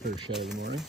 First shot of the morning.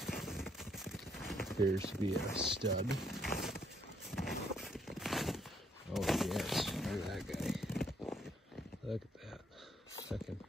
Appears to be a stud. Oh yes, look at that guy. Look at that. Second.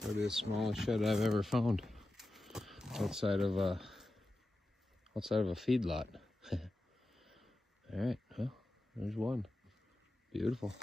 Probably the smallest shed I've ever found. Outside of a outside of a feedlot. Alright, well, there's one. Beautiful.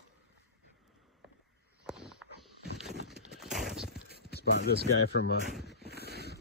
Spotted this guy from uh,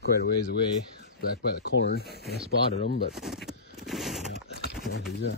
quite a ways away, back by the corn. I spotted him, but he's a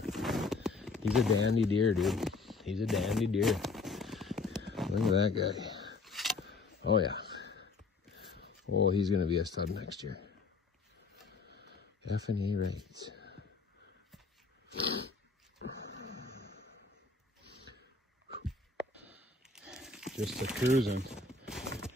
he's a dandy deer, dude. He's a dandy deer. Look at that guy. Oh yeah. Oh, he's gonna be a stud next year. F and E rates. Just a cruising,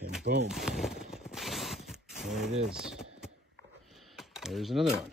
and boom, there it is. There's another one.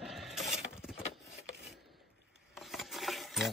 Yeah.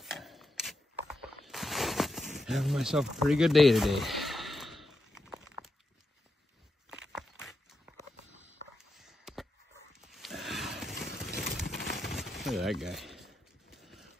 Having myself a pretty good day today. Look at that guy.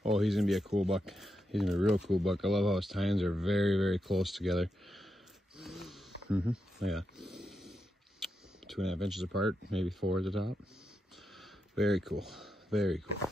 Oh, he's gonna be a cool buck. He's gonna be a real cool buck. I love how his tines are very, very close together. Mm-hmm. Yeah. Two and a half inches apart, maybe four at the top. Very cool. Very cool.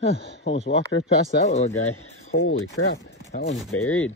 Huh, almost walked right past that little guy. Holy crap. That one's buried.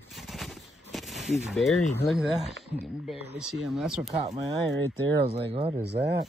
He's buried. Look at that. You can barely see him. That's what caught my eye right there. I was like, what is that?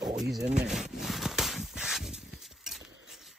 Oh, he's in there.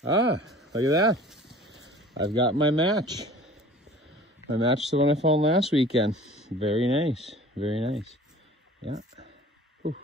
Ah, look at that. I've got my match. My match the one I found last weekend. Very nice. Very nice. Yeah. Whew.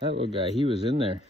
That little guy, he was in there.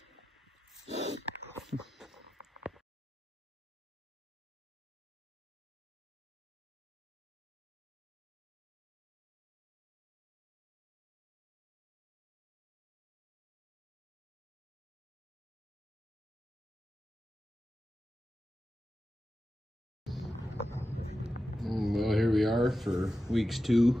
For weeks two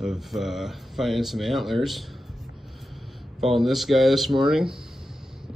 of uh, finding some antlers. Found this guy this morning.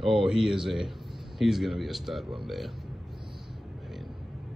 Oh, he is a, he's gonna be a stud one day. I mean,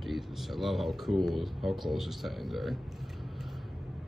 Jesus, I love how cool, how close his tines are.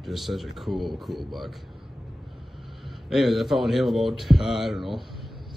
Just such a cool, cool buck. Anyways, I found him about, uh, I don't know,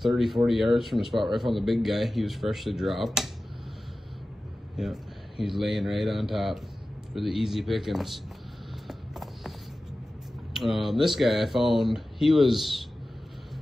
30, 40 yards from the spot where I found the big guy. He was freshly dropped. Yeah, he's laying right on top for the easy pickings. Um, this guy I found, he was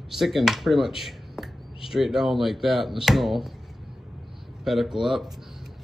sticking pretty much straight down like that in the snow. Pedicle up.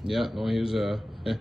Yeah, no, he was a, uh,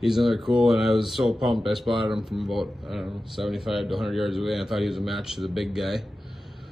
he's another cool, and I was so pumped. I spotted him from about, I don't know, 75 to 100 yards away. I thought he was a match to the big guy,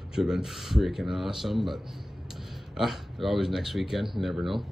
which would have been freaking awesome, but ah, always next weekend, never know.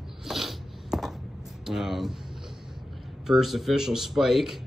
Um, first official spike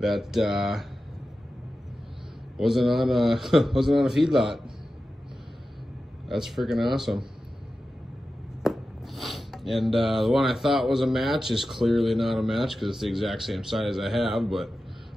that uh, wasn't on a wasn't on a feedlot. That's freaking awesome. And uh, the one I thought was a match is clearly not a match because it's the exact same size I have. But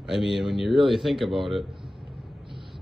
I mean, when you really think about it,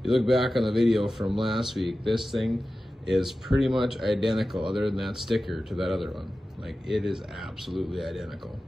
you look back on the video from last week. This thing is pretty much identical, other than that sticker, to that other one. Like it is absolutely identical.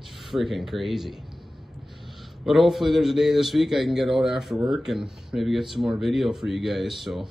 It's freaking crazy. But hopefully there's a day this week I can get out after work and maybe get some more video for you guys. So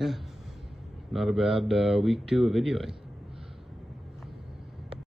yeah, not a bad uh, week two of videoing.